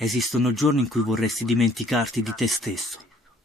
Esistono giorni in cui vorresti dimenticarti di te stesso,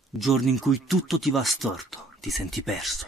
giorni in cui tutto ti va storto, ti senti perso.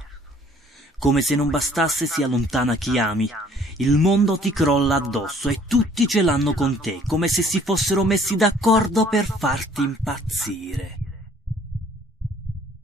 Come se non bastasse si allontana chi ami, il mondo ti crolla addosso e tutti ce l'hanno con te, come se si fossero messi d'accordo per farti impazzire.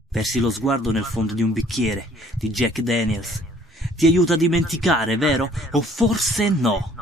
Persi lo sguardo nel fondo di un bicchiere di Jack Daniels. Ti aiuta a dimenticare, vero? O forse no.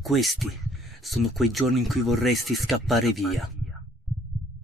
Questi sono quei giorni in cui vorresti scappare via.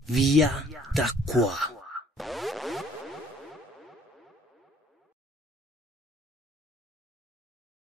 Via da qua.